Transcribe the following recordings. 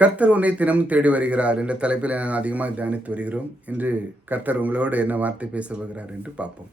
கர்த்தர் உன்னை தினமும் தேடி வருகிறார் என்ற தலைப்பில் நாங்கள் அதிகமாக தியானித்து வருகிறோம். இன்று கர்த்தர் உங்களோடு என்ன வார்த்தை பேச போகிறார் என்று பார்ப்போம்.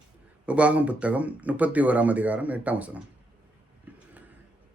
உபாகம் புத்தகம் முப்பத்தி ஓராம் அதிகாரம் எட்டாம் வசனம்.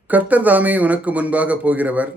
கர்த்தர் தாமே உனக்கு முன்பாக போகிறவர்.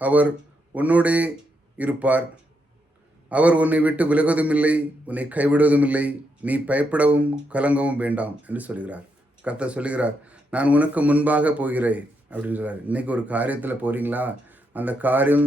அவர் உன்னோடே இருப்பார். அவர் உன்னை விட்டு விலகுவதும் இல்லை உன்னை கைவிடுவதும் இல்லை நீ பயப்படவும் கலங்கவும் வேண்டாம் என்று சொல்கிறார். கர்த்தர் சொல்லுகிறார் நான் உனக்கு முன்பாக போகிறேன் அப்படின்னு சொல்றார். இன்னைக்கு ஒரு காரியத்தில் போகிறீங்களா அந்த காரியம்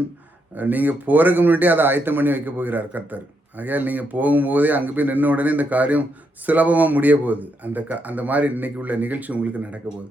நீங்கள் போகிறதுக்கு முன்னாடி அதை ஆயத்தம் பண்ணி வைக்க போகிறார் கர்த்தர். ஆகையால் நீங்கள் போகும்போதே அங்கே போய் நின்ன உடனே இந்த காரியம் சுலபமாக முடிய போகுது. அந்த க அந்த மாதிரி இன்னைக்கு உள்ள நிகழ்ச்சி உங்களுக்கு நடக்க போகுது.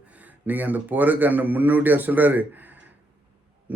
நீங்கள் அந்த போகிறதுக்கு அந்த முன்னூட்டியாக சொல்கிறாரு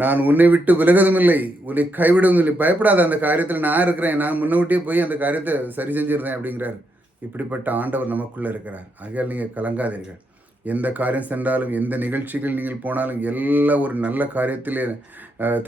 நான் உன்னை விட்டு விலகதும் இல்லை உன்னை கைவிடவும் இல்லை. பயப்படாத அந்த காரியத்தில் நான் இருக்கிறேன். நான் முன்னூட்டியே போய் அந்த காரியத்தை சரி செஞ்சிருந்தேன் அப்படிங்கிறார். இப்படிப்பட்ட ஆண்டவர் நமக்குள்ளே இருக்கிறார். ஆகையால் நீங்கள் கலங்காதீர்கள். எந்த காரியம் சென்றாலும் எந்த நிகழ்ச்சிகள் நீங்கள் போனாலும் எல்லா ஒரு நல்ல காரியத்திலே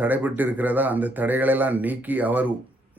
தடைப்பட்டு இருக்கிறதா? அந்த தடைகளெல்லாம் நீக்கி அவர்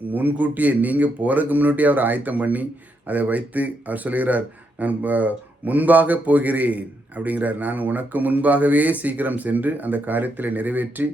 முன்கூட்டியே நீங்கள் போகிறதுக்கு முன்னாடியே அவர் ஆயத்தம் பண்ணி அதை வைத்து அவர் சொல்கிறார் நான் முன்பாக போகிறேன் அப்படிங்கிறார். நான் உனக்கு முன்பாகவே சீக்கிரம் சென்று அந்த காரியத்தில் நிறைவேற்றி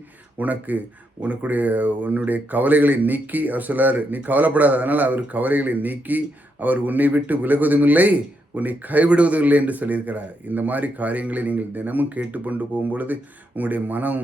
உனக்கு உனக்குடைய உன்னுடைய கவலைகளை நீக்கி அவர் சொல்கிறார் நீ கவலைப்படாத அதனால் அவர் கவலைகளை நீக்கி அவர் உன்னை விட்டு விலகுவதும் இல்லை உன்னை கைவிடுவதில்லை இல்லை என்று சொல்லியிருக்கிறார். இந்த மாதிரி காரியங்களை நீங்கள் தினமும் கேட்டுக்கொண்டு போகும்பொழுது உங்களுடைய மனம்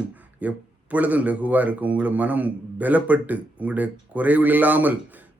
எப்பொழுதும் லகுவாக இருக்கும். உங்களுடைய மனம் பலப்பட்டு உங்களுடைய குறைவில் இல்லாமல்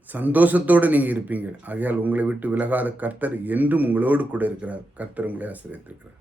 சந்தோஷத்தோடு நீங்கள் இருப்பீங்க ஆகையால் உங்களை விட்டு விலகாத கர்த்தர் என்றும் உங்களோடு கூட இருக்கிறார். கர்த்தர் உங்களை ஆசிரியத்திருக்கிறார்